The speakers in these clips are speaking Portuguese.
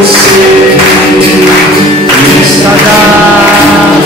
você está dada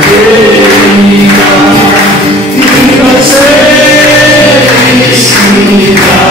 querida e você me dá.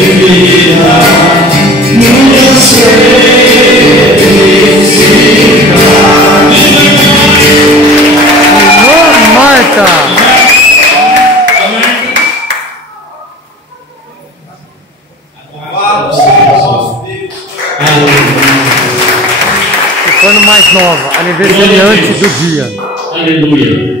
Aniversariante do dia. Aleluia.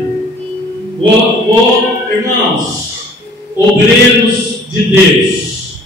O, o, irmãos, obreiros de Deus,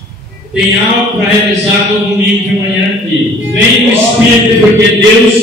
tem algo para realizar no domingo de manhã porque Deus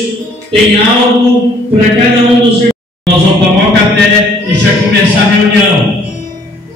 tem algo para cada um dos irmãos. Nós vamos tomar o café e já começar a reunião.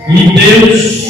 E Deus